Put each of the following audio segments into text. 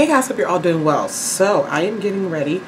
Hey guys, hope you're all doing well. So I am getting ready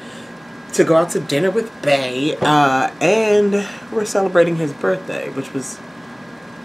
to go out to dinner with Bay, uh, and we're celebrating his birthday, which was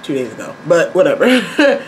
two days ago. But whatever.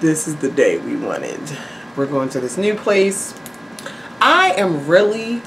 this is the day we wanted. We're going to this new place. I am really,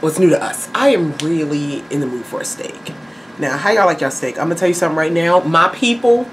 what's new to us, I am really in the mood for a steak. Now, how y'all like y'all steak? I'm gonna tell you something right now. My people,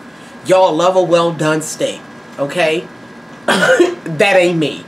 y'all love a well done steak, okay? that ain't me.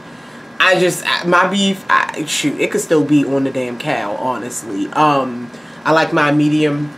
I just my beef. I, shoot, it could still be on the damn cow. Honestly, um, I like my medium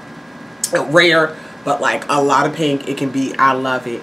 rare, but like a lot of pink. It can be. I love it.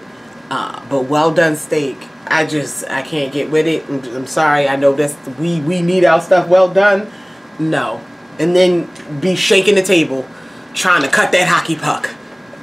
Uh, but well done steak. I just I can't get with it. I'm, I'm sorry. I know that's we we need our stuff well done. No, and then be shaking the table, trying to cut that hockey puck.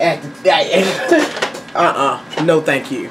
At uh uh no thank you.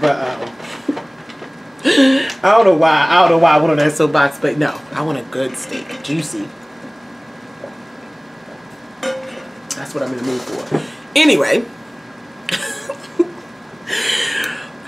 But. Uh, I don't know why. I don't know why I went on that soapbox, but no, I want a good steak, juicy. That's what I'm in the mood for. Anyway,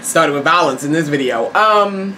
started with violence in this video. Um,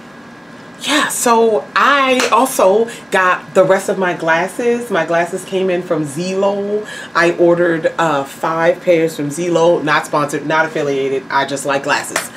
yeah, so I also got the rest of my glasses. My glasses came in from Zeelool. I ordered uh, five pairs from Zeelool. Not sponsored, not affiliated. I just like glasses.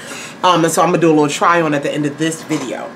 Um, and so I'm going to do a little try on at the end of this video.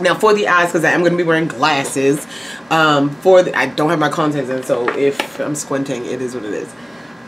Now for the eyes, because I am going to be wearing glasses, um, for the, I don't have my contacts in, so if I'm squinting, it is what it is.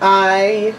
I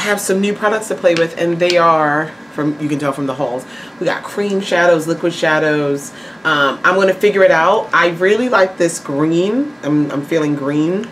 have some new products to play with, and they are, from you can tell from the hauls, we got cream shadows, liquid shadows. Um, I'm to figure it out. I really like this green. I'm, I'm feeling green.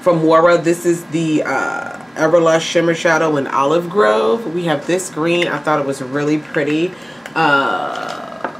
From Wara, this is the uh, Everlush Shimmer Shadow in Olive Grove. We have this green. I thought it was really pretty. Uh,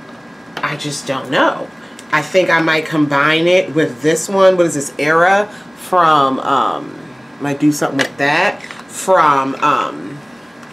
I just don't know. I think I might combine it with this one. What is this? Era from, um, might do something with that. From, um,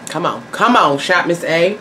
come on. Come on, Shop Miss A.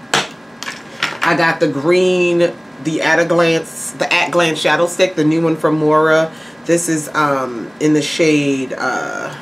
I got the green, the At a Glance, the At Glance Shadow Stick, the new one from Moira. This is um, in the shade uh,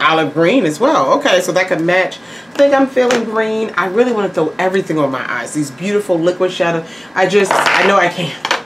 olive green as well. Okay, so that could match. I think I'm feeling green. I really want to throw everything on my eyes. These beautiful liquid shadow. I just, I know I can.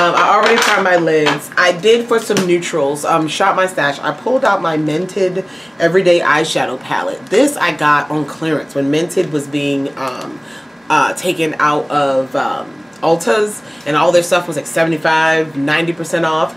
Um, I already tried my lids. I did for some neutrals. Um, shop my stash. I pulled out my Mented Everyday Eyeshadow Palette. This I got on clearance when Mented was being um, uh, taken out of um, Ulta's and all their stuff was like 75, 90% off.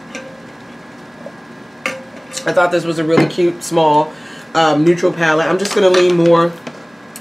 I thought this was a really cute, small, um, neutral palette. I'm just going to lean more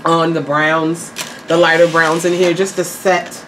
on the browns, the lighter browns in here, just to set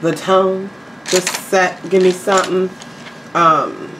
the tone. Just set, give me something. Um,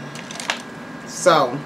so,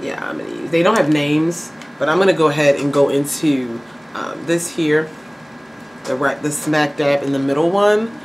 yeah, I'm to use, they don't have names, but I'm to go ahead and go into um, this here, the right, the smack dab in the middle one,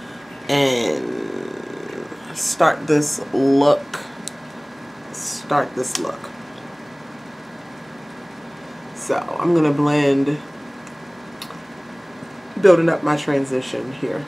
and start this look start this look. So I'm to blend, building up my transition here.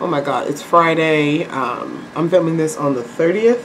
Oh my god, it's Friday. Um, I'm filming this on the 30th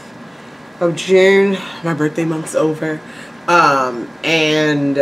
of June. My birthday month's over. Um, and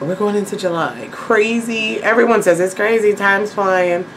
we're going into July. Crazy. Everyone says it's crazy. Time's flying.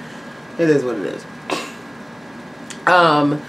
It is what it is. Um,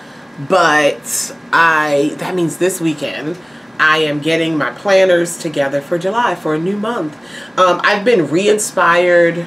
but I, that means this weekend, I am getting my planners together for July for a new month. Um, I've been re-inspired.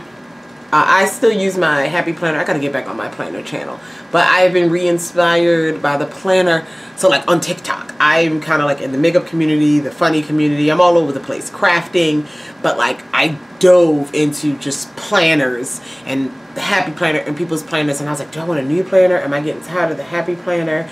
Uh, I still use my Happy Planner. I got to get back on my planner channel. But I have been re-inspired by the planner. So like on TikTok, I'm kind of like in the makeup community, the funny community. I'm all over the place. Crafting. But like I dove into just planners and the Happy Planner and people's planners. And I was like, do I want a new planner? Am I getting tired of the Happy Planner?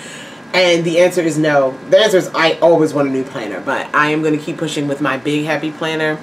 And the answer is no. The answer is I always want a new planner, but I am going to keep pushing with my big happy planner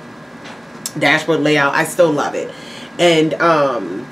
dashboard layout. I still love it. And um,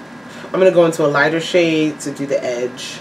I'm going to go into a lighter shade to do the edge.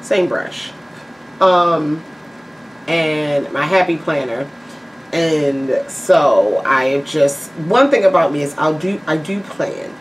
Same brush. Um, and my happy planner. And so I just, one thing about me is I'll do, I do plan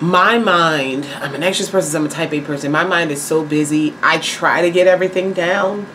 my mind, I'm an anxious person, I'm a type A person. My mind is so busy. I try to get everything down,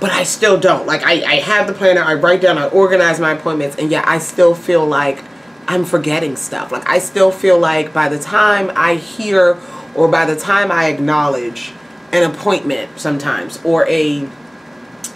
but I still don't. Like, I, I have the planner, I write down, I organize my appointments, and yet I still feel like I'm forgetting stuff. Like I still feel like by the time I hear or by the time I acknowledge an appointment sometimes or a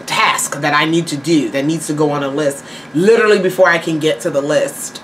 task that I need to do that needs to go on a list, literally before I can get to the list,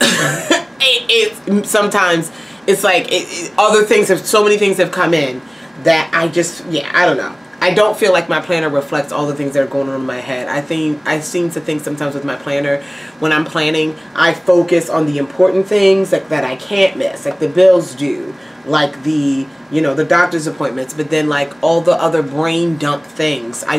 it, it sometimes it's like it, other things have so many things have come in that I just yeah I don't know I don't feel like my planner reflects all the things that are going on in my head. I think I seem to think sometimes with my planner, when I'm planning, I focus on the important things like that I can't miss, like the bills due, like the you know the doctor's appointments, but then like all the other brain dump things, I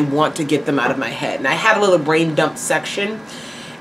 want to get them out of my head. And I have a little brain dump section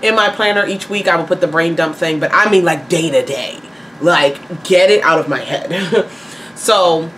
in my planner each week. I will put the brain dump thing, but I mean like day to day, like get it out of my head. so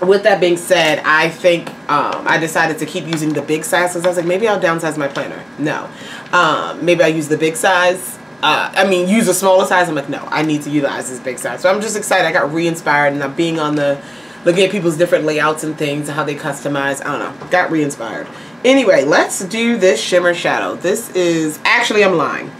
with that being said, I think um, I decided to keep using the big size because I was like, maybe I'll downsize my planner. No. Um, maybe I use the big size. Uh, I mean, use a smaller size. I'm like, no, I need to utilize this big size. So I'm just excited. I got re-inspired and I'm being on the, looking at people's different layouts and things, and how they customize. I don't know. Got re-inspired. Anyway, let's do this shimmer shadow. This is, actually I'm lying.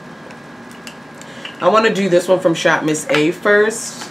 I want to do this one from Shop Miss A first.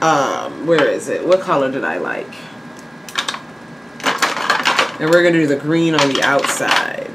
Um, where is it? What color did I like? And we're going to do the green on the outside.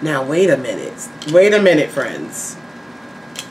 Now, wait a minute. Wait a minute, friends.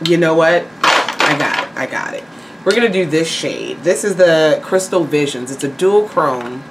You know what? I got it. I got it. We're going to do this shade. This is the Crystal Visions. It's a dual chrome.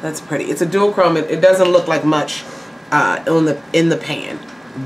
That's pretty. It's a dual chrome. It, it doesn't look like much uh, in the in the pan.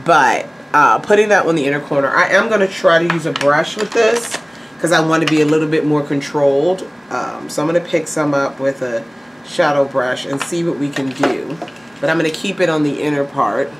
But uh, putting that on the inner corner, I am going to try to use a brush with this because I want to be a little bit more controlled. Um, so I'm going to pick some up with a shadow brush and see what we can do. But I'm going to keep it on the inner part.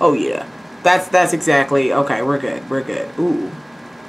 Oh yeah, that's that's exactly, okay, we're good, we're good. Ooh,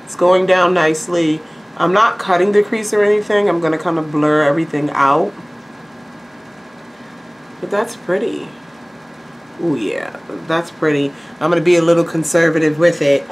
it's going down nicely. I'm not cutting the crease or anything. I'm going to kind of blur everything out. But that's pretty. Oh yeah, that's pretty. I'm going to be a little conservative with it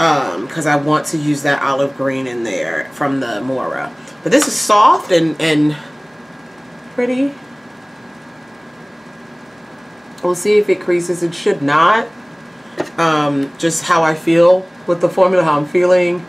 because um, I want to use that olive green in there from the Moira. But this is soft and, and pretty. We'll see if it creases. It should not. Um, just how I feel with the formula, how I'm feeling,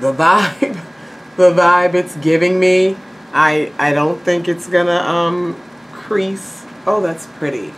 the vibe, the vibe it's giving me. I, I don't think it's going to um, crease. Oh, that's pretty.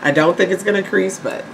I don't think it's going to crease, but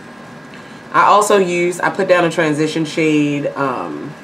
I also used, I put down a transition shade. Um,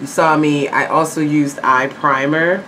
you saw me, I also used eye primer.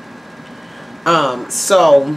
Um, so,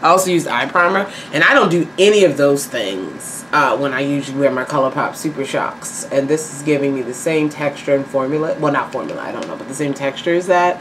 I also used eye primer. And I don't do any of those things uh, when I usually wear my ColourPop Super Shocks. And this is giving me the same texture and formula. Well, not formula, I don't know, but the same texture as that.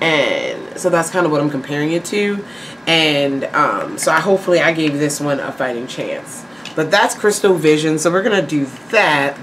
And so that's kind of what I'm comparing it to. And um, so I hopefully I gave this one a fighting chance. But that's Crystal Vision. So we're going to do that.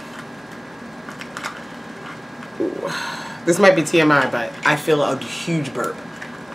This might be TMI, but I feel a huge burp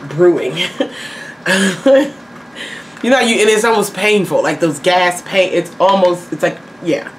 brewing. you know, you and it's almost painful. Like those gas pain. It's almost, it's like, yeah.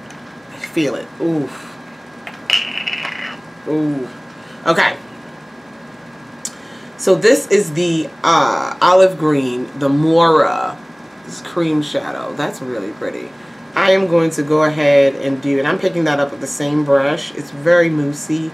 I feel it. Ooh. Ooh. Okay. So this is the uh, olive green, the Moira cream shadow. That's really pretty. I am going to go ahead and do, and I'm picking that up with the same brush. It's very moussey.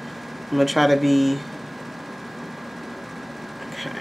I'm going to try to be, okay.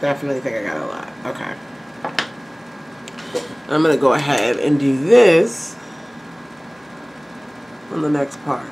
Definitely think I got a lot. Okay. I'm going to go ahead and do this on the next part.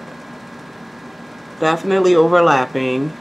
Definitely overlapping.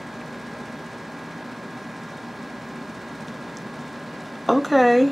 Okay.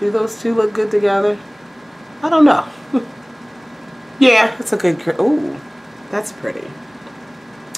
Do those two look good together? I don't know. yeah, it's a good, ooh, that's pretty.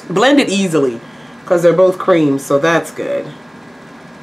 Blend it easily because they're both creams, so that's good.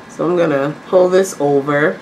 So I'm gonna pull this over.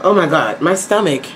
Oh my God, my stomach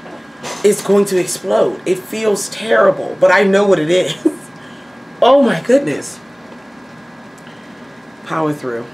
is going to explode. It feels terrible, but I know what it is. oh my goodness. Power through.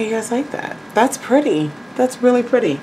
How you guys like that? That's pretty. That's really pretty.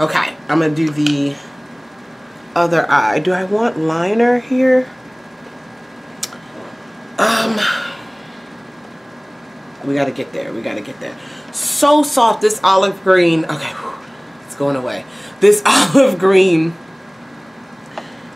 Okay, I'm going to do the other eye. Do I want liner here? Um, we got to get there. We got to get there. So soft, this olive green. Okay, it's going away. This olive green.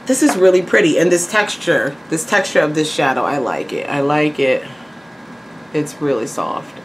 This is really pretty. And this texture, this texture of this shadow, I like it. I like it. It's really soft.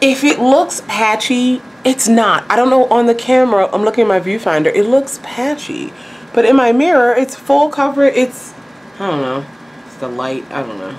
if it looks patchy, it's not. I don't know on the camera, I'm looking at my viewfinder, it looks patchy. But in my mirror, it's full cover, it's, I don't know, it's the light, I don't know.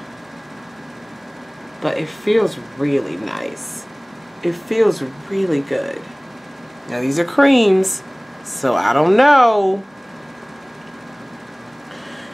But it feels really nice. It feels really good. Now these are creams, so I don't know.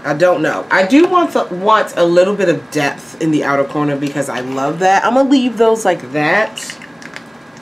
I don't know. I do want to, want a little bit of depth in the outer corner because I love that. I'm going to leave those like that.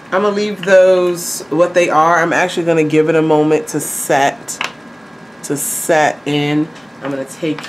I'm going to leave those what they are. I'm actually going to give it a moment to set to set in. I'm going to take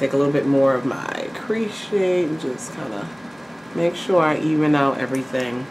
take a little bit more of my crease shade and just kind of make sure I even out everything.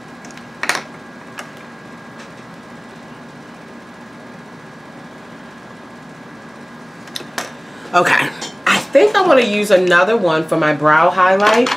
Okay. I think I want to use another one for my brow highlight.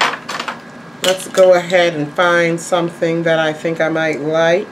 Let's go ahead and find something that I think I might like.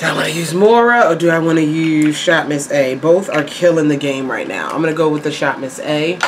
Do I want to use Moira or do I want to use Shop Miss A? Both are killing the game right now. I'm going to go with the Shop Miss A.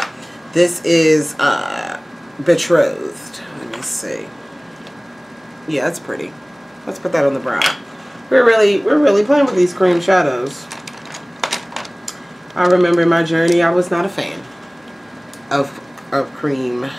This is uh, Betrothed. Let me see. Yeah, that's pretty. Let's put that on the brow. We're really, we're really playing with these cream shadows. I remember my journey, I was not a fan of, of cream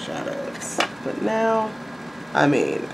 shadows. But now, I mean,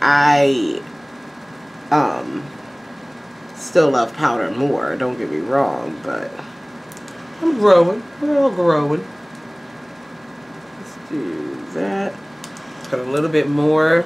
I um, still love powder more, don't get me wrong, but I'm growing. We're all growing. Let's do that. Put a little bit more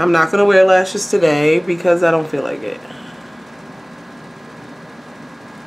I'm not going to wear lashes today because I don't feel like it.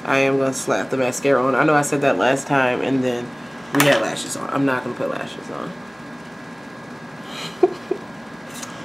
I am going to slap the mascara on. I know I said that last time and then we had lashes on. I'm not going to put lashes on.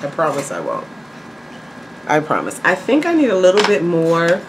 I promise I won't. I promise. I think I need a little bit more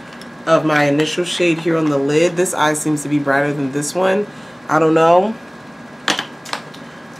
of my initial shade here on the lid. This eye seems to be brighter than this one. I don't know.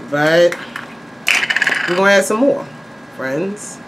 But we're going to add some more friends.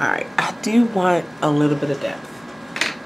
Alright, I do want a little bit of depth.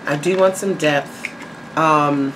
I do want some depth. Um,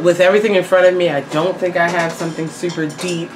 with everything in front of me, I don't think I have something super deep.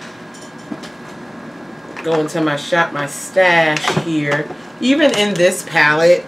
Going to my shop, my stash here. Even in this palette,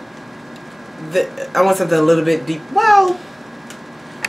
the, I want something a little bit deep. Well,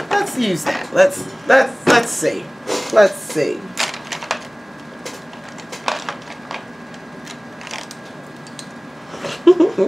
let's use that. Let's let's let's see. Let's see.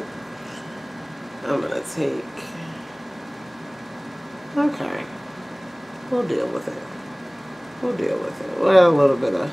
I'm gonna take. Okay, we'll deal with it. We'll deal with it. Well, a little bit of.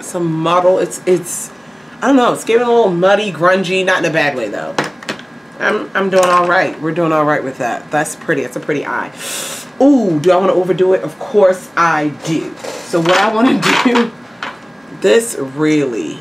some muddle. It's, it's, I don't know, it's getting a little muddy, grungy, not in a bad way though. I'm, I'm doing all right. We're doing all right with that. That's pretty. It's a pretty eye. Ooh, do I want to overdo it? Of course I do. So what I want to do, this really,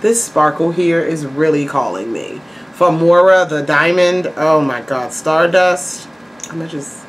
this sparkle here is really calling me. Famora, the diamond, oh my god, Stardust. I'm gonna just,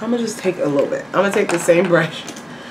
I'm gonna just take a little bit. I'm gonna take the same brush.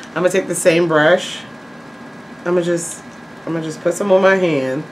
I'm gonna take the same brush I'm gonna just, I'm gonna just put some on my hand,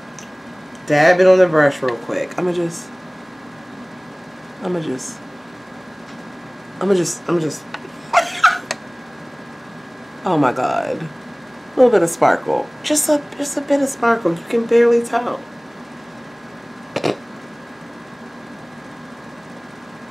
dab it on the brush real quick. I'm gonna just, I'm gonna just, I'm gonna just, I'm gonna just, oh my god, a little bit of sparkle, just a, just a bit of sparkle. You can barely tell.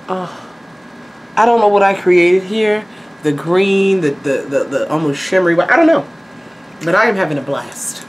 Oh, I don't know what I created here. The green, the, the, the, the almost shimmery, I don't know. But I am having a blast.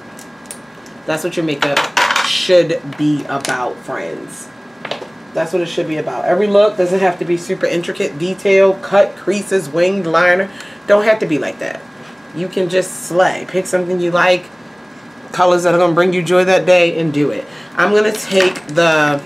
That's what your makeup should be about, friends. That's what it should be about. Every look doesn't have to be super intricate, detail, cut, creases, winged liner. Don't have to be like that. You can just slay. Pick something you like, colors that are going to bring you joy that day, and do it. I'm going to take the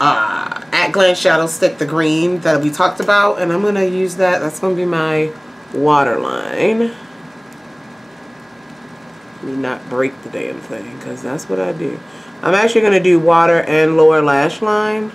uh, At Glance Shadow Stick, the green that we talked about, and I'm going to use that. That's going to be my waterline. Not break the damn thing, because that's what I do. I'm actually going to do water and lower lash line.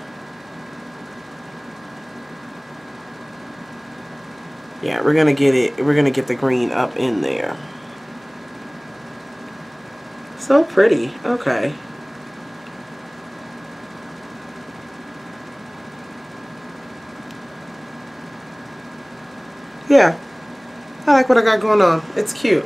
Yeah, we're going to get it, we're going to get the green up in there. So pretty. Okay. Yeah. I like what I got going on. It's cute.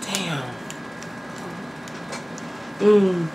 Damn. Mmm.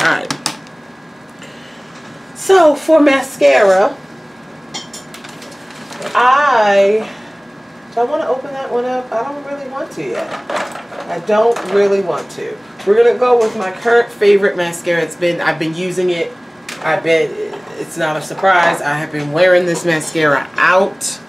Alright. So, for mascara, I... Do I want to open that one up? I don't really want to yet. I don't really want to. We're going to go with my current favorite mascara. It's been, I've been using it. I bet it's not a surprise. I have been wearing this mascara out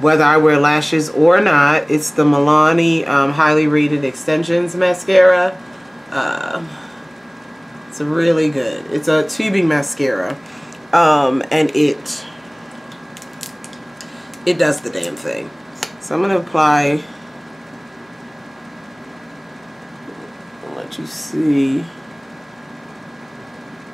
whether I wear lashes or not. It's the Milani um, Highly Rated Extensions Mascara. Um, it's really good. It's a tubing mascara. Um, and it it does the damn thing. So I'm going to apply, I'll let you see.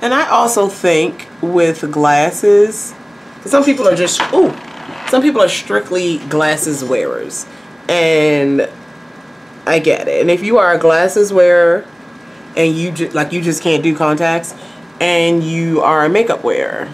And I also think with glasses, some people are just, ooh, some people are strictly glasses wearers. And I get it. And if you are a glasses wearer and you just, like you just can't do contacts and you are a makeup wearer,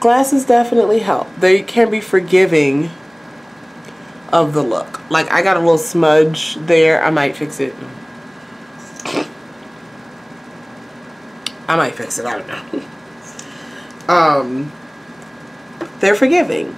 glasses definitely help. They can be forgiving of the look. Like I got a little smudge there. I might fix it. I might fix it. I don't know. um, they're forgiving.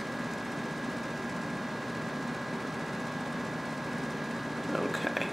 Okay.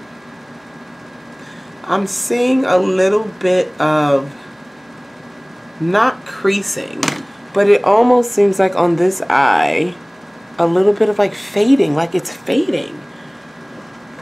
I'm seeing a little bit of not creasing, but it almost seems like on this eye, a little bit of like fading, like it's fading.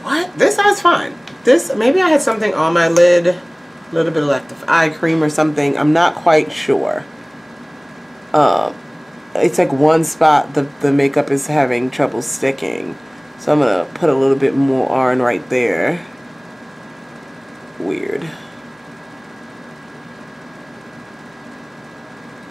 What? This eye's fine. This, maybe I had something on my lid a little bit of eye cream or something. I'm not quite sure. Um, it's like one spot the, the makeup is having trouble sticking. So I'm going to put a little bit more on right there. Weird.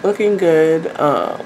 Looking good. Um,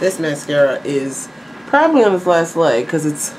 this mascara is probably on its last leg because it's,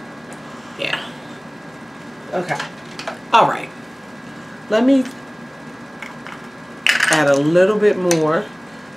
yeah. Okay. All right. Let me add a little bit more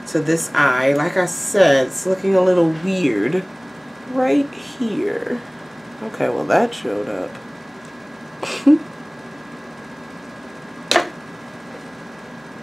to this eye. Like I said, it's looking a little weird right here. Okay, well that showed up.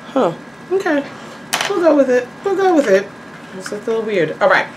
huh. Okay. We'll go with it. We'll go with it. It's a little weird. All right.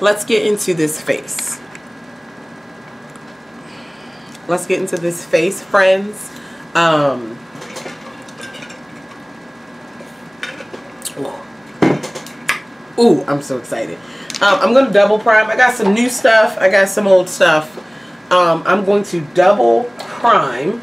Let's get into this face let's get into this face, friends. Um, ooh. I'm so excited. Um, I'm going to double prime. I got some new stuff. I got some old stuff. Um, I'm going to double prime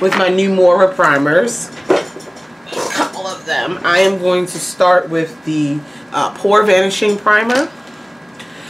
with my new Moira primers. A couple of them. I am going to start with the uh, Pore Vanishing Primer.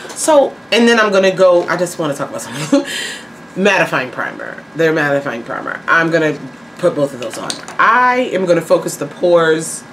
So, and then I'm going to go, I just want to talk about something. mattifying primer. Their mattifying primer. I'm going to put both of those on. I am going to focus the pores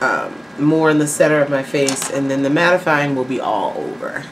um, more in the center of my face and then the mattifying will be all over.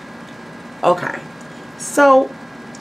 Okay. So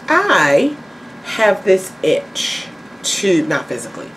I have this itch to, not physically,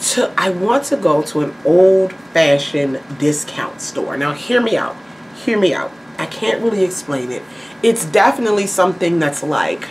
to, I want to go to an old-fashioned discount store. Now hear me out. Hear me out. I can't really explain it. It's definitely something that's like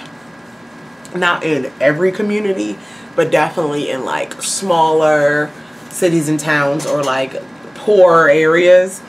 not in every community, but definitely in like smaller cities and towns or like poor areas.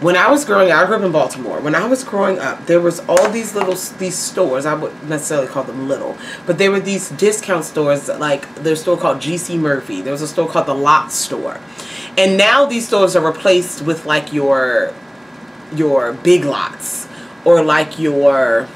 When I was growing up, I grew up in Baltimore. When I was growing up, there was all these little these stores. I wouldn't necessarily call them little, but there were these discount stores. Like there's a store called GC Murphy. There was a store called the Lot Store, and now these stores are replaced with like your your Big Lots or like your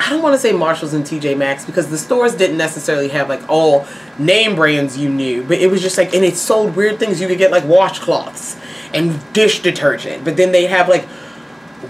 I don't want to say Marshalls and TJ Maxx because the stores didn't necessarily have like all name brands you knew, but it was just like, and it sold weird things. You could get like washcloths and dish detergent, but then they have like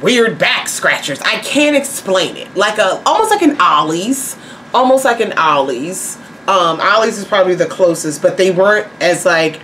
weird back scratchers. I can't explain it. Like a, almost like an Ollie's, almost like an Ollie's. Um, Ollie's is probably the closest, but they weren't as like,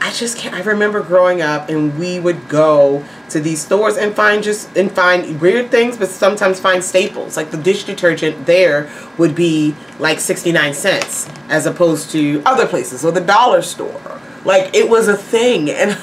I just can't, I remember growing up and we would go to these stores and find just and find weird things but sometimes find staples. Like the dish detergent there would be like 69 cents as opposed to other places or the dollar store. Like it was a thing. And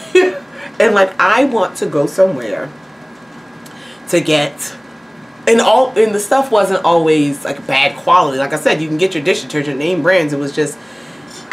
and like I want to go somewhere to get and all and the stuff wasn't always like bad quality. Like I said you can get your dish detergent name brands. It was just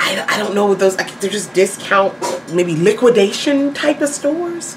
I, I don't know what those they're just discount maybe liquidation type of stores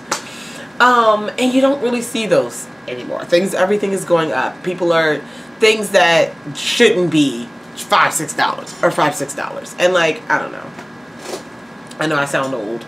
um, and you don't really see those anymore. Things, everything is going up. People are things that shouldn't be five, six dollars or five, six dollars. And like, I don't know. I know I sound old.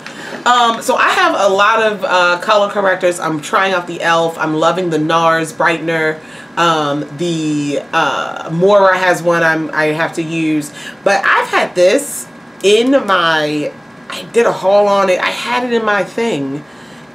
Um, so I have a lot of uh, color correctors. I'm trying out the e.l.f. I'm loving the NARS brightener. Um, the uh, Moira has one I'm, I have to use. But I've had this in my, I did a haul on it. I had it in my thing.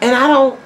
And I don't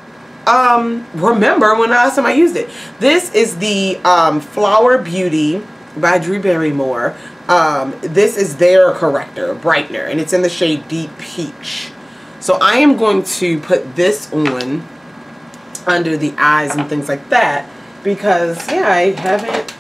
um, remember when the last time I used it. This is the um, Flower Beauty by Drew Barrymore. Um, this is their corrector, brightener, and it's in the shade Deep Peach. So I am going to put this on under the eyes and things like that because, yeah, I haven't,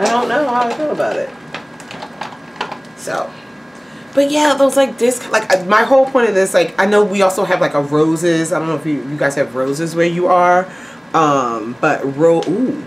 I don't know how I feel about it. So, but yeah, those like disc like uh, my whole point of this like I know we also have like a roses. I don't know if you, you guys have roses where you are. Um, but ro ooh,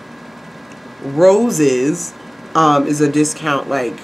roses um is a discount like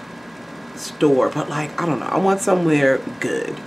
store, but like I don't know. I want somewhere good.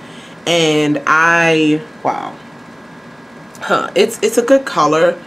And I wow. Huh, it's it's a good color.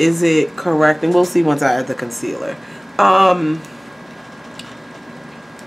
Is it correct? And we'll see once I add the concealer. Um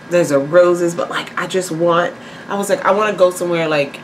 there's a roses, but like I just want, I was like, I want to go somewhere like,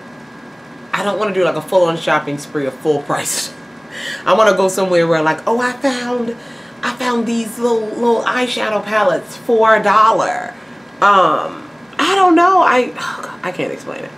I don't want to do like a full-on shopping spree of full price. I want to go somewhere where like, oh, I found, I found these little little eyeshadow palettes for a dollar. Um, I don't know. I oh God, I can't explain it.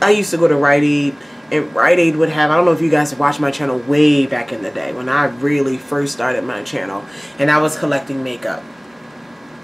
I used to go to Rite Aid and Rite Aid would have, I don't know if you guys watched my channel way back in the day when I really first started my channel and I was collecting makeup.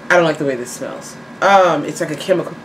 I don't like the way this smells. Um, it's like a chemical.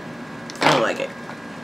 I don't like it.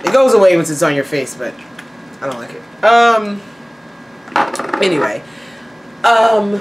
It goes away once it's on your face, but I don't like it. Um, anyway. Um,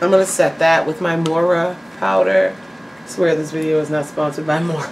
I'm going to set that with my Moira powder. I swear this video is not sponsored by Moira.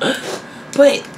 but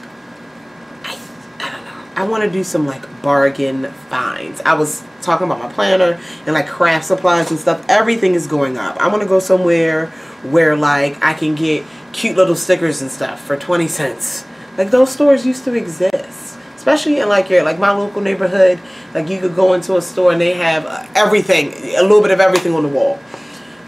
I want to do some like bargain finds. I was talking about my planner and like craft supplies and stuff. Everything is going up. I want to go somewhere where like I can get cute little stickers and stuff for 20 cents. Like those stores used to exist. Especially in like your like my local neighborhood. Like you could go into a store and they have uh, everything, a little bit of everything on the wall.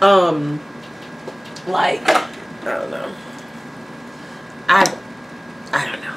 Um like I don't know. I I don't know.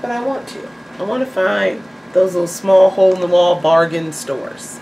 But I want to. I want to find those little small hole-in-the-wall bargain stores.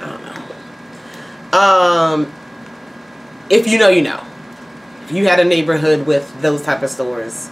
I don't know. Um, if you know, you know. If you had a neighborhood with those type of stores,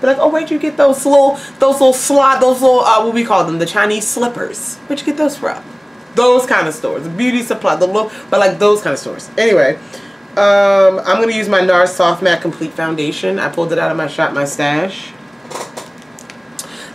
but like, oh, where'd you get those little, those little slot, those little, uh, what we call them, the Chinese slippers? Where'd you get those from? Those kind of stores, The beauty supply, the little, but like those kind of stores. Anyway, um, I'm gonna use my NARS Soft Matte Complete Foundation. I pulled it out of my Shop My Stash.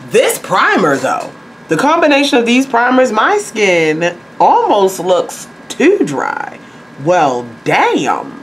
This primer though, the combination of these primers, my skin almost looks too dry. Well, damn.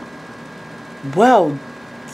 Well,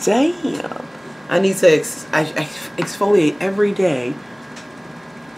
damn. I need to ex I, I exfoliate every day.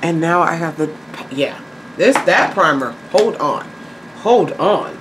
And now I have the, yeah. This, that primer, hold on. hold on.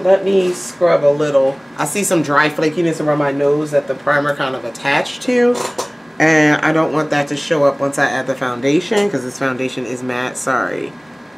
Let me scrub a little. I see some dry flakiness around my nose that the primer kind of attached to. And I don't want that to show up once I add the foundation because this foundation is matte. Sorry.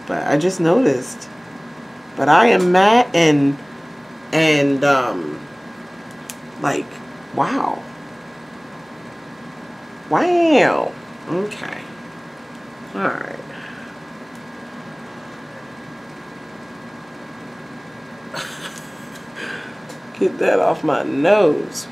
But I just noticed. But I am matte and, and, um, like, wow. Wow. Okay. Alright. Get that off my nose.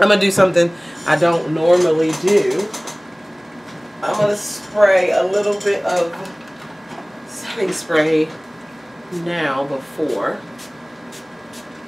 I'm going to do something I don't normally do. I'm going to spray a little bit of setting spray now before.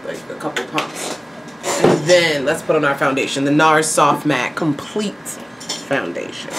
Like a couple pumps. And then let's put on our foundation. The NARS Soft Matte Complete Foundation.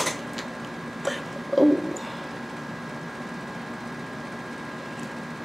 Oh.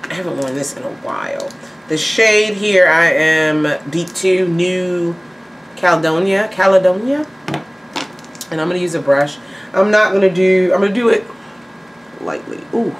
I haven't worn this in a while. The shade here I am Deep 2 New Caledonia. Caledonia. And I'm going to use a brush. I'm not going to do, I'm going to do it lightly. Ooh.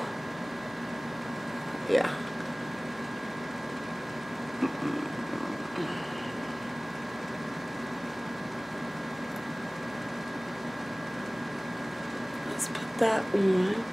Yeah. Let's put that on.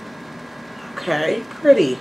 Okay, pretty.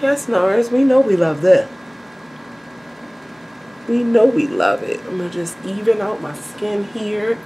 Yes, NARS, we know we love this. We know we love it. I'm going to just even out my skin here.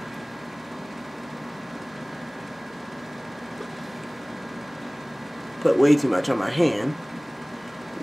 Put way too much on my hand.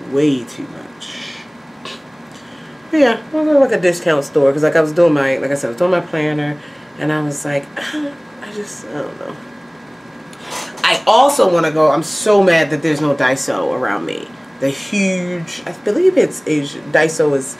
Way too much. But yeah, I'm going to like a discount store because like I was doing my, like I said, I was doing my planner and I was like, I just, I don't know. I also want to go, I'm so mad that there's no Daiso around me. The huge, I believe it's Asian, Daiso is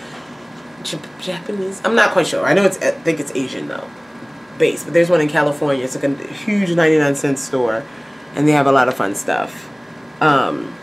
Japanese. I'm not quite sure. I know it's, I think it's Asian though, base. But there's one in California. It's like a huge 99 cent store, and they have a lot of fun stuff. Um,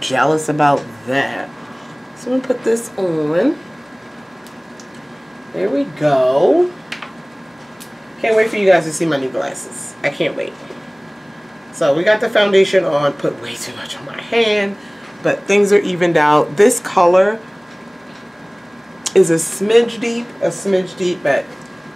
jealous about that. So I'm gonna put this on. There we go. Can't wait for you guys to see my new glasses. I can't wait. So we got the foundation on, put way too much on my hand, but things are evened out. This color is a smidge deep, a smidge deep, but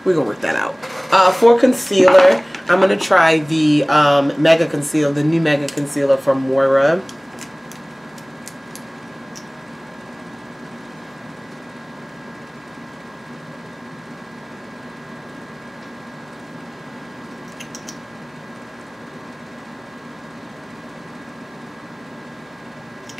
we're gonna work that out. Uh, for concealer, I'm gonna try the um, Mega Concealer, the new Mega Concealer from Moira.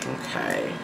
Okay.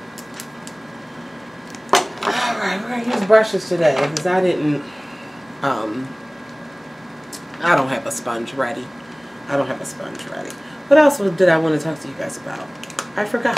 Alright, we're gonna use brushes today because I didn't um I don't have a sponge ready. I don't have a sponge ready. What else did I want to talk to you guys about? I forgot.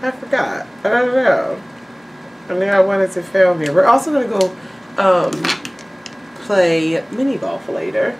I forgot. I don't know. I mean, I wanted to film here. We're also going to go um, play mini golf later.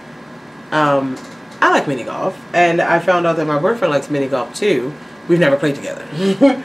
Um, I like mini golf, and I found out that my boyfriend likes mini golf too. We've never played together.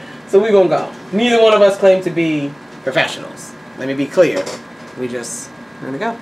so we're going to go. Neither one of us claim to be professionals. Let me be clear. We just, we're going to go.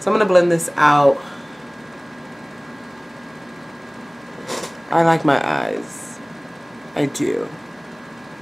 So I'm going to blend this out. I like my eyes. I do.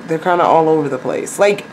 They're kind of all over the place. Like,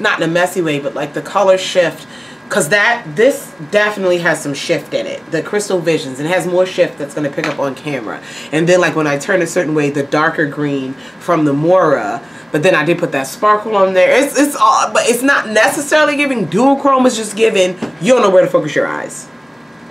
not in a messy way, but like the color shift. Because that, this definitely has some shift in it. The Crystal Visions. It has more shift that's going to pick up on camera. And then like when I turn a certain way, the darker green from the Moira. But then I did put that sparkle on there. It's, it's all, but it's not necessarily giving dual chrome, It's just giving, you don't know where to focus your eyes.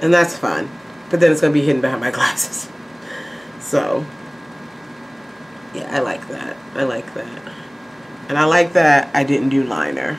And that's fun. But then it's going to be hidden behind my glasses. So, yeah, I like that. I like that. And I like that I didn't do liner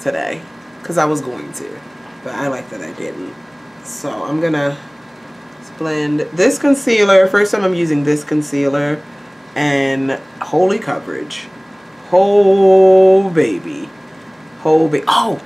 today. Because I was going to. But I like that I didn't. So, I'm to blend this concealer. First time I'm using this concealer. And holy coverage. Whole baby. Whole baby. Oh!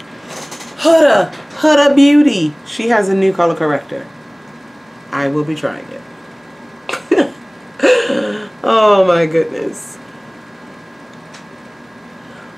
Huda! Huda Beauty! She has a new color corrector. I will be trying it. oh my goodness.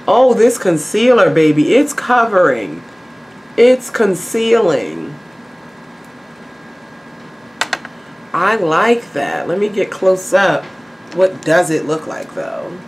Oh, this concealer, baby. It's covering. It's concealing. I like that. Let me get close up What does it look like though?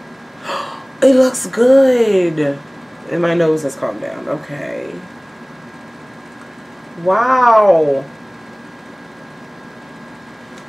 It looks good. And my nose has calmed down. Okay. Wow.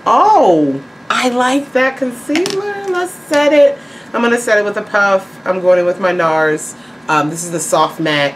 Oh, I like that concealer. Let's set it. I'm going to set it with a puff. I'm going in with my NARS. Um, this is the Soft Matte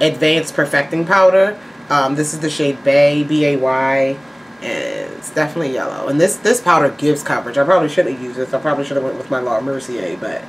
Advanced Perfecting Powder. Um, this is the shade Bay, B-A-Y. And it's definitely yellow. And this, this powder gives coverage. I probably should have used this. I probably should have went with my Laura Mercier. But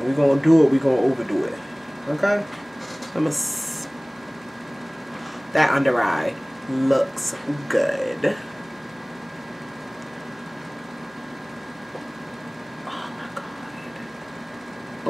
we're going to do it. We're going to overdo it. Okay? I'm. That under eye looks good.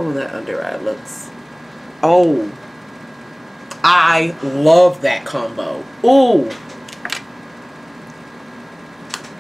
Oh, that under eye looks... Oh. I love that combo. Oh.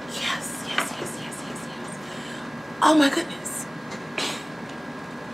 Yes, yes, yes, yes, yes, yes. Oh my goodness.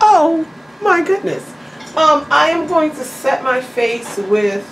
Oh my goodness. Um, I am going to set my face with...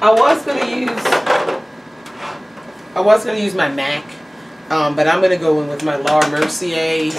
I was going to use... I was going to use my MAC. Um, but I'm going to go in with my Laura Mercier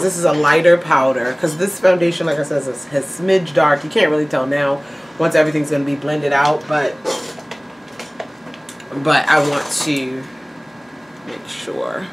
this is a lighter powder. Because this foundation like I said is, has smidge dark. You can't really tell now once everything's going to be blended out but but I want to make sure.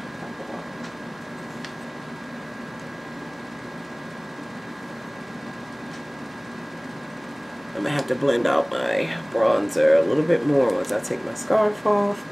I'm gonna have to blend out my bronzer a little bit more once I take my scarf off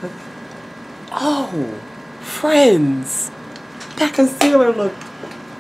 oh friends that concealer looked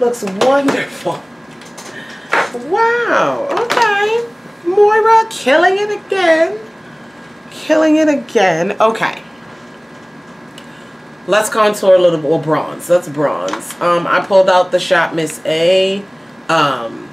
Looks wonderful. Wow. Okay. Moira killing it again. Killing it again. Okay. Let's contour a little. Well, bronze. Let's bronze. Um, I pulled out the Shop Miss A. Um,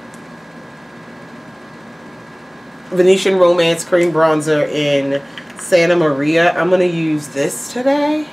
Venetian Romance Cream Bronzer in Santa Maria. I'm going to use this today.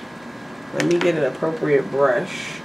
Let me get an appropriate brush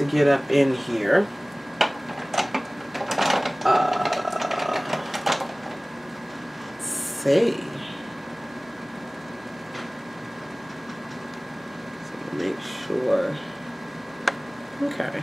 to get up in here. Uh, see. So make sure. Okay.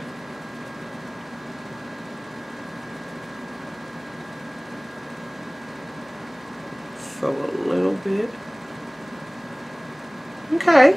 So a little bit. Okay.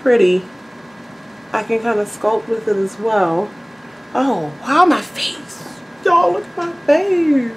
Pretty. I can kind of sculpt with it as well. Oh, wow, my face. Y'all, look at my face.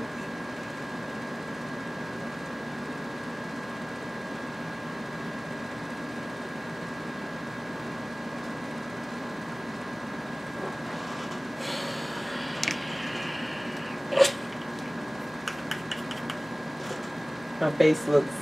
My face looks,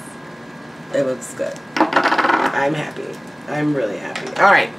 it looks good. I'm happy. I'm really happy. All right.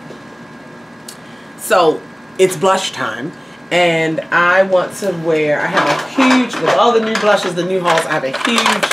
So it's blush time and I want to wear, I have a huge, with all the new blushes, the new hauls, I have a huge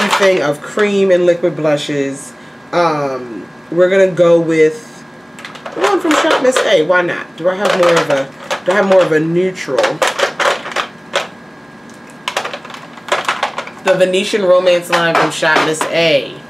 new thing of cream and liquid blushes. Um, we're going to go with one from Shop Miss A. Why not? Do I have more of a, do I have more of a neutral? The Venetian Romance line from Shop Miss A.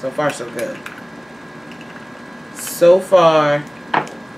So far, so good so far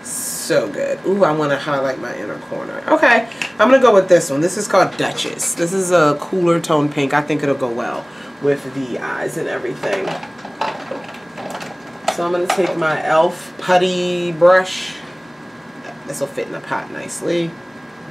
so good. Ooh, I want to highlight my inner corner. Okay, I'm going to go with this one. This is called Duchess. This is a cooler tone pink. I think it'll go well with the eyes and everything. So I'm going to take my e.l.f. putty brush. This will fit in the pot nicely.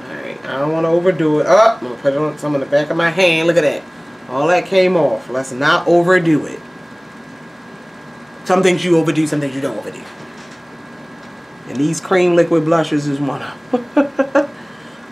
Alright, I don't want to overdo it. Oh, I'm going to put it on some on the back of my hand. Look at that. All that came off. Let's not overdo it. Some things you overdo, some things you don't overdo. And these cream liquid blushes is one of them.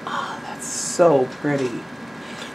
oh, that's so pretty.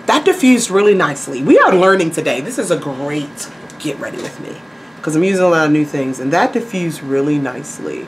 That diffused really nicely. We are learning today. This is a great get ready with me. Because I'm using a lot of new things. And that diffused really nicely.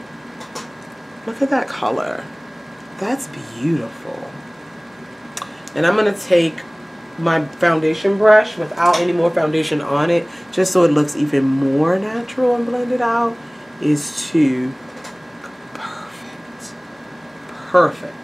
Look at that color. That's beautiful. And I'm going to take my foundation brush without any more foundation on it, just so it looks even more natural and blended out, is to perfect.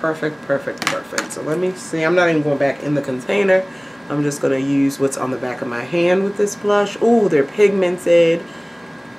Perfect, perfect, perfect. So let me see. I'm not even going back in the container. I'm just going to use what's on the back of my hand with this blush. Ooh, they're pigmented.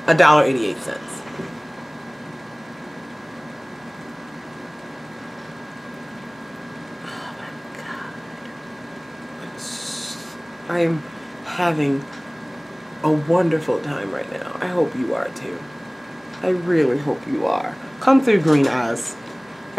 $1.88. Oh my God. I am having a wonderful time right now. I hope you are too. I really hope you are. Come through, green eyes.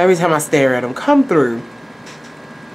Every time I stare at them, come through.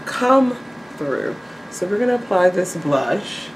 Come through. So we're going to apply this blush.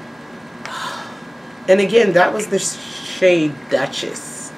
And again, that was the shade Duchess.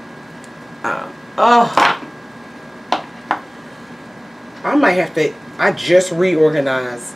Um, oh. I might have to, I just reorganized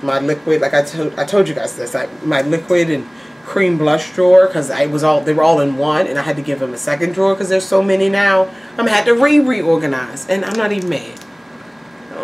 my liquid. Like I told, I told you guys this. I, my liquid and cream blush drawer because I was all they were all in one and I had to give them a second drawer because there's so many now. I'm have to re reorganize and I'm not even mad.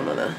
I'm gonna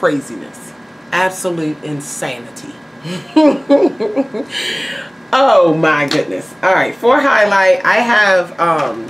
craziness, absolute insanity. oh my goodness! All right, for highlight, I have um,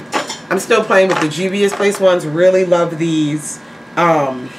I'm still playing with the Juvia's Place ones. Really love these. Um,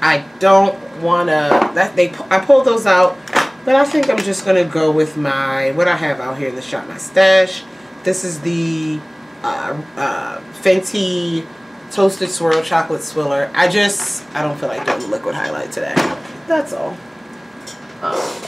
I don't wanna that they I pulled those out, but I think I'm just gonna go with my what I have out here in the shop, my stash. This is the uh, uh, Fenty Toasted Swirl Chocolate Swirler. I just I don't feel like doing the liquid highlight today. That's all. Um,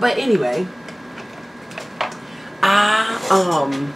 but anyway, I um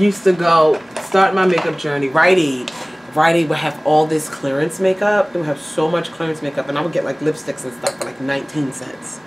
used to go start my makeup journey Rite Aid Rite Aid would have all this clearance makeup. They would have so much clearance makeup, and I would get like lipsticks and stuff for like 19 cents.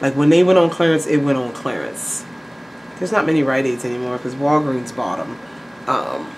Like when they went on clearance, it went on clearance. There's not many Rite Aids anymore because Walgreens bought them. Um,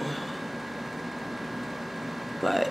but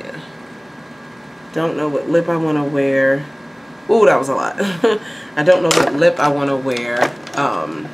yeah, don't know what lip I want to wear. Ooh, that was a lot. I don't know what lip I want to wear. Um,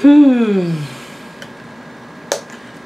hmm.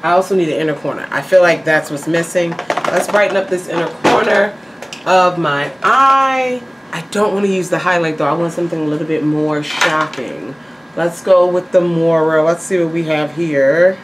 I also need an inner corner. I feel like that's what's missing. Let's brighten up this inner corner of my eye. I don't want to use the highlight though. I want something a little bit more shocking. Let's go with the Moira. Let's see what we have here.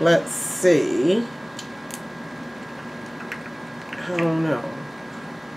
Let's see. Oh no.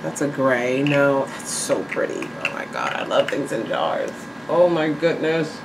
That's a gray. No, that's so pretty. Oh my god, I love things in jars. Oh my goodness.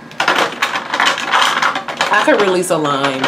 I could release a line,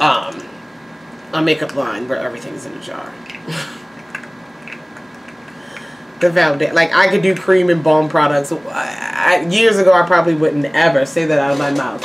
um, a makeup line where everything's in a jar. the foundation, like I could do cream and balm products. I, I, years ago, I probably wouldn't ever say that out of my mouth.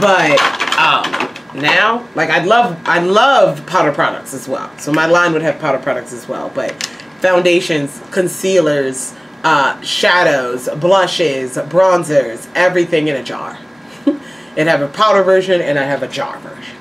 But um, now, like I love, I love powder products as well. So my line would have powder products as well. But foundations, concealers, uh, shadows, blushes, bronzers, everything in a jar. It have a powder version and I have a jar version.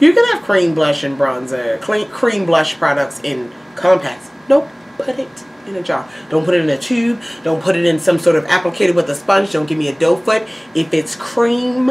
You can have cream blush and bronzer, cream blush products in compacts. Nope, put it in a jar. Don't put it in a tube. Don't put it in some sort of applicator with a sponge. Don't give me a doe foot. If it's cream,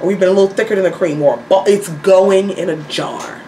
or even a little thicker than the cream, or it's going in a jar.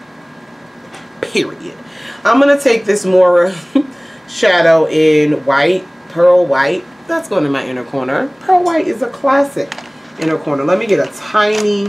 Period. I'm going to take this Moira shadow in white, pearl white that's going in my inner corner. Pearl White is a classic inner corner. Let me get a tiny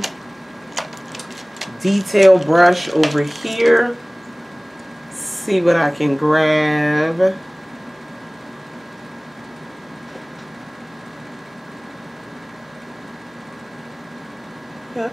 detail brush over here. See what I can grab. Yep.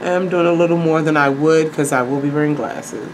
I'm doing a little more than I would because I will be wearing glasses.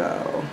So.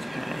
Okay.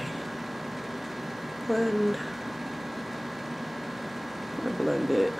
Blend. Blend it.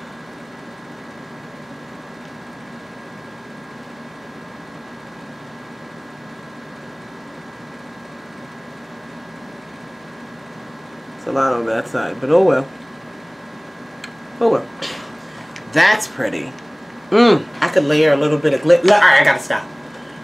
It's a lot on that side, but oh well. Oh well. That's pretty. Mmm. I could layer a little bit of glitter. Alright, I gotta stop.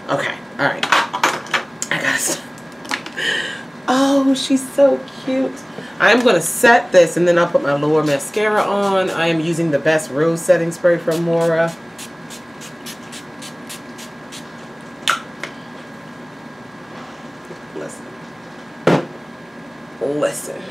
Okay. Alright. I gotta stop. Oh, she's so cute. I'm going to set this and then I'll put my lower mascara on. I am using the best rose setting spray from Moira. Listen. Listen.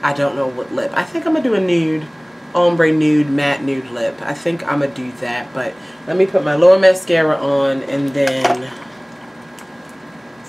I don't know what lip. I think I'm going to do a nude, ombre nude, matte nude lip. I think I'm going to do that. But let me put my lower mascara on and then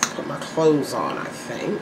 put my clothes on, I think.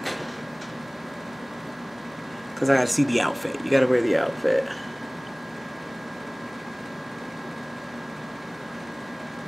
Because I got to see the outfit. You got to wear the outfit.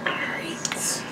Alright.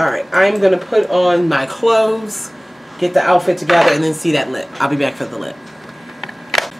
Alright, I'm going to put on my clothes, get the outfit together, and then see that lip. I'll be back for the lip.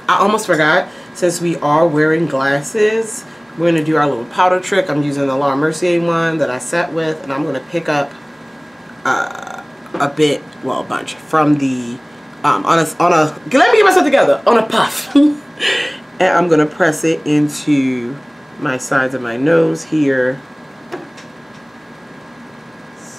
I almost forgot, since we are wearing glasses, we're going to do our little powder trick. I'm using the Laura Mercier one that I set with, and I'm going to pick up uh, a bit, well, a bunch, from the, um, on a, on a, let me get myself together, on a puff. and I'm going to press it into my sides of my nose here.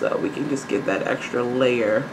So we can just get that extra layer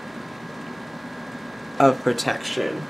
of protection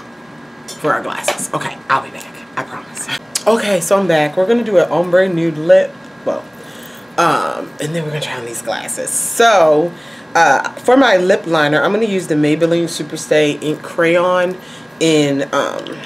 for our glasses. Okay, I'll be back. I promise. Okay, so I'm back. We're going to do an ombre nude lip. Well, um, and then we're going to try on these glasses. So, uh, for my lip liner, I'm going to use the Maybelline Superstay Ink Crayon in, um,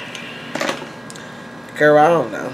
girl, I don't know,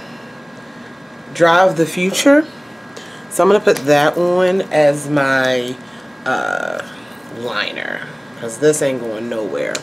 Drive the Future. So I'm going to put that on as my uh, liner. Because this ain't going nowhere.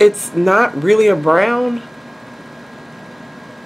it's not really a brown.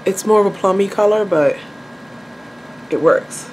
It's more of a plummy color, but it works.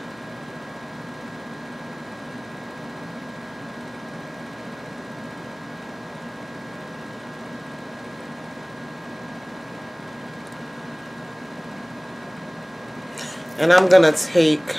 And I'm going to take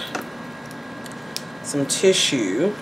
some tissue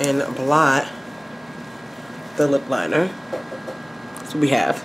and blot the lip liner. That's what we have.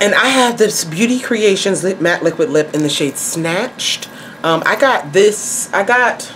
And I have this Beauty Creations Lip Matte Liquid Lip in the shade Snatched. Um, I got this, I got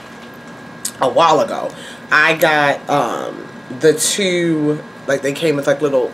a while ago. I got um, the two, like they came with like little,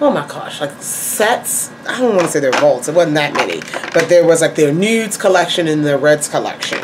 oh my gosh, like sets. I don't want to say they're vaults. It wasn't that many. But there was like their nudes collection and their reds collection.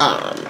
Um,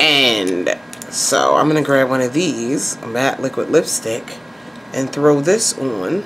and so I'm to grab one of these, matte liquid lipstick and throw this on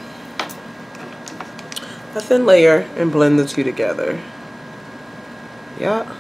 a thin layer and blend the two together. Yeah.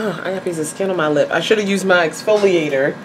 Oh, I got a piece of skin on my lip. I should have used my exfoliator.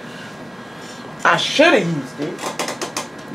I should have used it.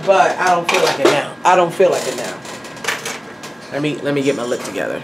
But I don't feel like it now. I don't feel like it now. Let me let me get my lip together.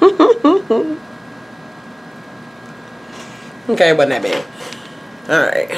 okay, wasn't that bad. Alright.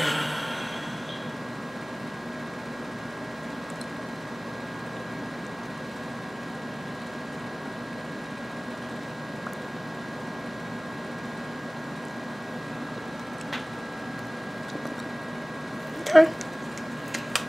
Okay.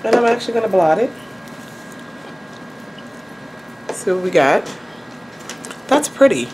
And I'm actually going to blot it. See what we got. That's pretty.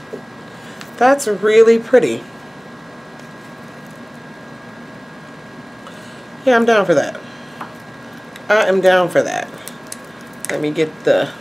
That's really pretty. Yeah, I'm down for that. I am down for that. Let me get the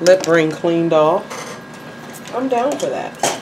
lip ring cleaned off. I'm down for that.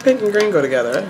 Pink and green go together.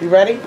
You ready? You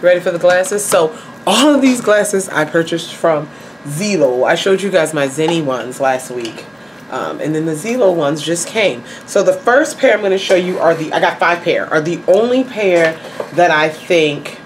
ready for the glasses? So all of these glasses I purchased from Zeelool. I showed you guys my Zenni ones last week. Um, and then the Zeelool ones just came. So the first pair I'm going to show you are the, I got five pair, are the only pair that I think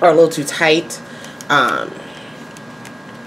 are a little too tight. Um,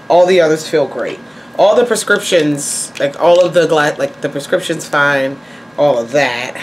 all the others feel great. All the prescriptions, like all of the glass, like the prescriptions fine, all of that.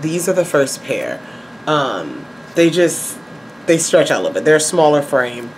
These are the first pair. Um, they just, they stretch out a little bit. They're a smaller frame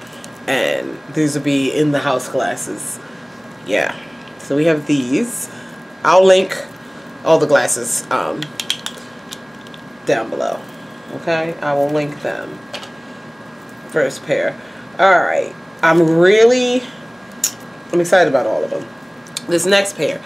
and these will be in the house glasses. Yeah. So we have these. I'll link all the glasses um, down below. Okay, I will link them. First pair. All right, I'm really, I'm excited about all of them. This next pair,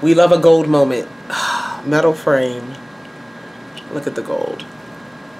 we love a gold moment. Metal frame. Look at the gold.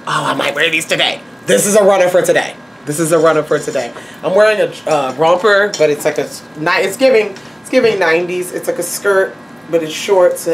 Oh, I might wear these today. This is a runner for today. This is a runner for today. I'm wearing a uh, romper, but it's like a, it's giving, it's giving 90s. It's like a skirt, but it's shorts.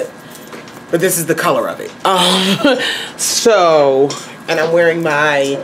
But this is the color of it. Um, so, and I'm wearing my,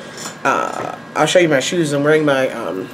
uh, I'll show you my shoes. I'm wearing my um,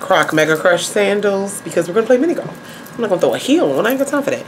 Croc Mega Crush sandals because we're going to play mini golf. I'm not going to throw a heel on. I ain't got time for that.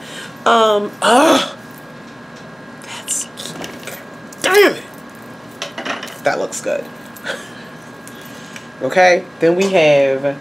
Um, oh, that's, damn it. That looks good. okay, then we have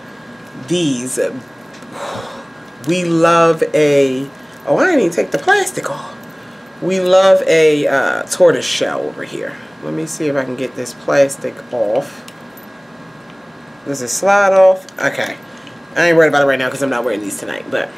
these. We love a, oh, I didn't even take the plastic off. We love a uh, tortoise shell over here. Let me see if I can get this plastic off. Does it slide off? Okay. I ain't worried about it right now because I'm not wearing these tonight, but...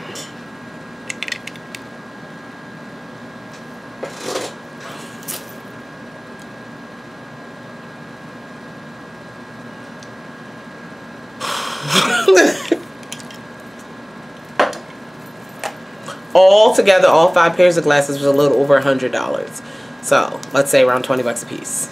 all together, all five pairs of glasses was a little over a hundred dollars. So let's say around 20 bucks a piece.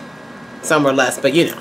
Some were less, but you know.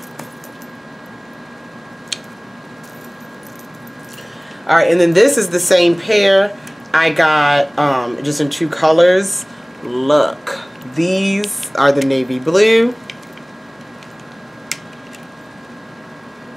All right, and then this is the same pair. I got um, just in two colors. Look, these are the navy blue.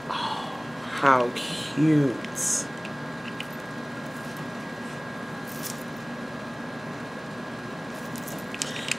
Oh, how cute.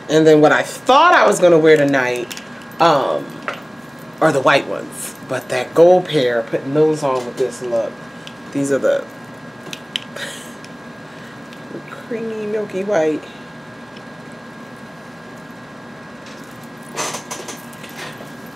And then what I thought I was going to wear tonight um, are the white ones. But that gold pair, putting those on with this look. These are the, creamy, milky white.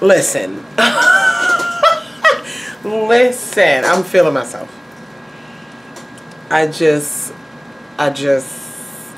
Listen. Listen. I'm feeling myself. I just, I just,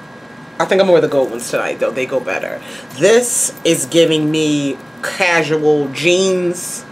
I think I'm gonna wear the gold ones tonight though. They go better. This is giving me casual jeans.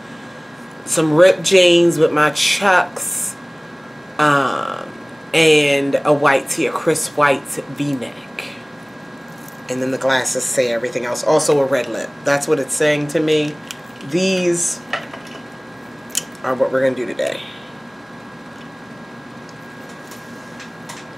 Some ripped jeans with my chucks. Um, and a white tee, a Chris White v-neck. And then the glasses say everything else. Also a red lip. That's what it's saying to me. These are what we're going to do today.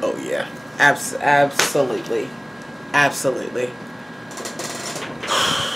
Oh yeah. Abs absolutely. Absolutely.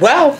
Well,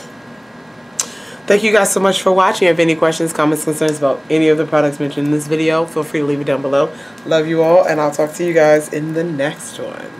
thank you guys so much for watching. If any questions, comments, concerns about any of the products mentioned in this video, feel free to leave it down below. Love you all, and I'll talk to you guys in the next one.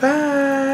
Bye.